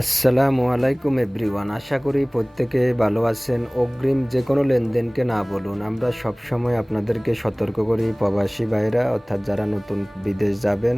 আসসালামু আলাইকুম এভরিওয়ান, আশা করি প্রত্যেকে ভালো আছেন। অগ্রিম যে কোনো লেনদেনকে না বলুন, আমরা সবসময় আপনাদেরকে সতর্ক করি। প্রবাসী ভাইরা, অর্থাৎ যারা নতুন বিদেশ যাবেন,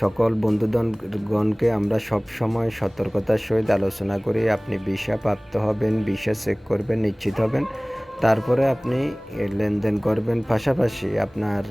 সকল বন্ধুগণকে আমরা সব সময় সতর্কতার সহিত আলোচনা করি। আপনি ভিসা প্রাপ্ত হবেন, ভিসা চেক করবেন, নিশ্চিত হবেন। তারপরে আপনি লেনদেন করবেন। পাশাপাশি আপনার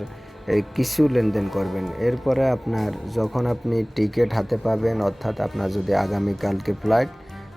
কিছু লেনদেন করবেন। এরপরে আপনার যখন আপনি টিকিট হাতে পাবেন, অর্থাৎ আপনার যদি আগামীকালকে ফ্লাইট,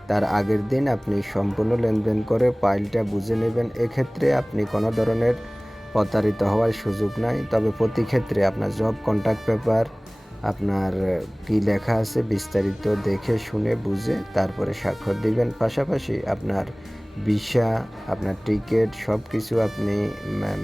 তার আগের দিন আপনি সম্পূর্ণ লেনদেন করে পাইলটা বুঝে নেবেন। এক্ষেত্রে আপনি কোনো ধরনের প্রতারিত হওয়ার সুযোগ নাই। তবে প্রতি ক্ষেত্রে আপনার জব কন্ট্যাক্ট পেপার আপনার কি লেখা আছে বিস্তারিত দেখে, শুনে, বুঝে, তারপরে স্বাক্ষর দিবেন। পাশাপাশি আপনার ভিসা আপনার টিকিট সব কিছু আপনি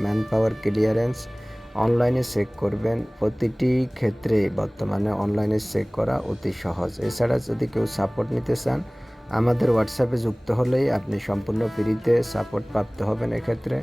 ম্যান পাওয়ার ক্লিয়ারেন্স অনলাইনে চেক করবেন। প্রতিটি ক্ষেত্রে বর্তমানে অনলাইনে চেক করা অতি সহজ। এছাড়া যদি কেউ সাপোর্ট নিতে চান আমাদের হোয়াটসঅ্যাপে যুক্ত হলেই আপনি সম্পূর্ণ ফ্রিতে সাপোর্ট প্রাপ্ত হবেন এক্ষেত্রে।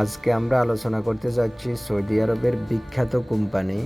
আজকে আমরা আলোচনা করতে যাচ্ছি সৌদি আরবের বিখ্যাত কোম্পানি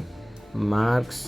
মার্কস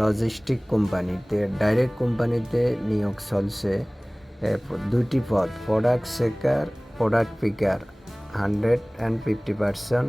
লজিস্টিক কোম্পানিতে। ডাইরেক্ট কোম্পানিতে নিয়োগ চলছে এ, দুইটি পদ product seeker product picker. Hundred and fifty percent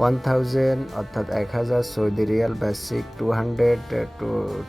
one thousand অর্থাৎ এক হাজার Saudi riyal basic two hundred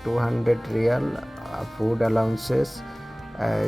two hundred riyal food allowances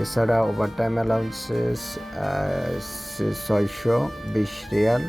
এছাড়া ওভারটাইম অ্যালাউন্সেস ছয়শো বিশ রিয়াল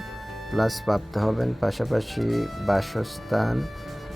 প্লাস প্রাপ্ত হবেন পাশাপাশি বাসস্থান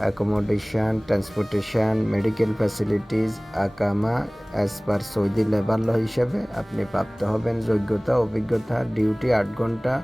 অ্যাকোমোডেশন ট্রান্সপোর্টেশন মেডিকেল ফ্যাসিলিটিস আকামা as per Saudi labour law হিসেবে আপনি প্রাপ্ত হবেন যোগ্যতা, অভিজ্ঞতা ডিউটি আট ঘণ্টা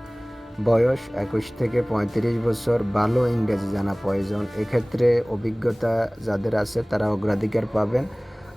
বয়স একুশ থেকে পঁয়ত্রিশ বছর, ভালো ইংরেজি জানা প্রয়োজন। এক্ষেত্রে অভিজ্ঞতা যাদের আছে তারা অগ্রাধিকার পাবেন।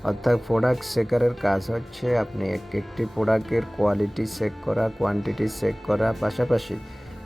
অর্থাৎ প্রোডাক্ট চেকারের কাজ হচ্ছে আপনি এক একটি প্রোডাক্টের কোয়ালিটি চেক করা কোয়ান্টিটি চেক করা, পাশাপাশি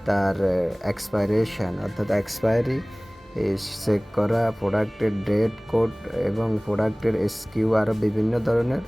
তার এক্সপাইরেশন অর্থাৎ এক্সপায়ারি চেক করা প্রোডাক্টের ডেট কোড এবং প্রোডাক্টের এসকিউ আরও বিভিন্ন ধরনের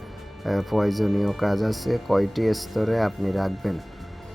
প্রয়োজনীয় কাজ আছে। কয়টি স্তরে আপনি রাখবেন?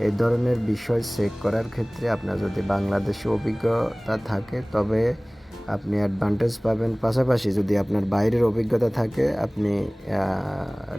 এই ধরনের বিষয় চেক করার ক্ষেত্রে আপনার যদি বাংলাদেশে অভিজ্ঞতা থাকে, তবে আপনি অ্যাডভান্টেজ পাবেন। পাশাপাশি যদি আপনার বাইরের অভিজ্ঞতা থাকে, আপনি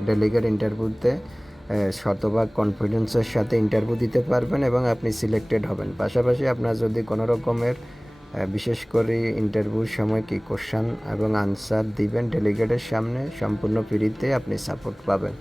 ডেলিগেট ইন্টারভিউতে শতভাগ কনফিডেন্সের সাথে ইন্টারভিউ দিতে পারবেন এবং আপনি সিলেক্টেড হবেন। পাশাপাশি আপনার যদি কোনো রকমের বিশেষ করে ইন্টারভিউর সময় কি কোশ্চান এবং আনসার দিবেন ডেলিগেটের সামনে, সম্পূর্ণ ফ্রিতে আপনি সাপোর্ট পাবেন।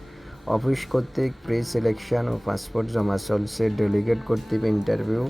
অফিস কর্তৃক প্রি সিলেকশন ও পাসপোর্ট জমা চলছে। ডেলিগেট কর্তৃক ইন্টারভিউ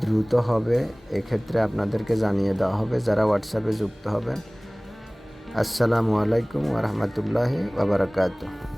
দ্রুত হবে। এক্ষেত্রে আপনাদেরকে জানিয়ে দেওয়া হবে যারা হোয়াটসঅ্যাপে যুক্ত হবেন। আসসালামু আলাইকুম ওরহমতুল্লাহি ওবরাকাতুহ